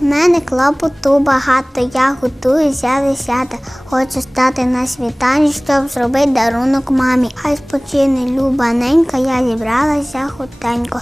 В мене клопоту багато, я готуюся висяти. Хочу стати на світанні, щоб зробити дарунок мамі. Хай спочине люба ненька, я зібралася хутенько.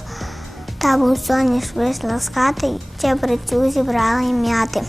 Та був соняш вийшла з хати, чебрецю зібрала і м'яти.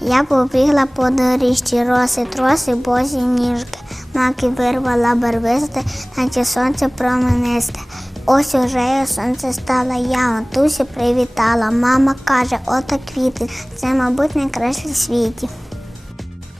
Я побігла по доріжці, роси, троси, босі ніжки. Маки вирвала барвисте, наче сонце променисте. Ось уже сонце стала, я матусі привітала. Мама каже, ота квіти, це, мабуть, найкраще в світі.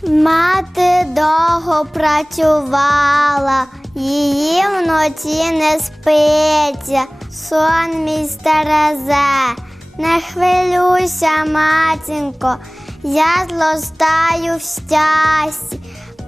Мати довго працювала, її вночі не спиться, сон мій стерезе. Не хвилюйся, матінко, я злостаю в щасті,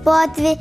бо твій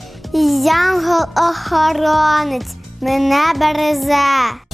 янгол-охоронець мене березе.